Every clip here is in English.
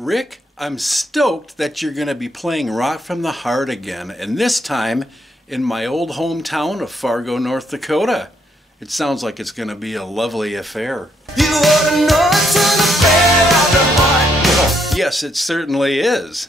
Rick, I'm stoked that you're going to be playing Rock from the Heart again, and this time in my old hometown of Fargo, North Dakota. It sounds like it's going to be a lovely affair. Yes, it certainly is.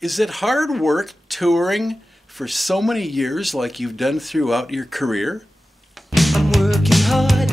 Is it hard work touring for so many years like you've done throughout your career? I'm working hard.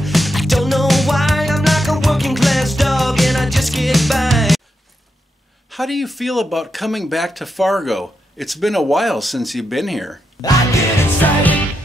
How do you feel about coming back to Fargo? It's been a while since you've been here. I get excited.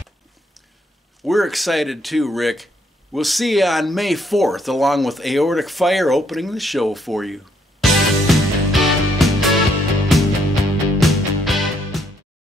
We're excited too, Rick. We'll see you on May 4th along with Aortic Fire opening the show for you.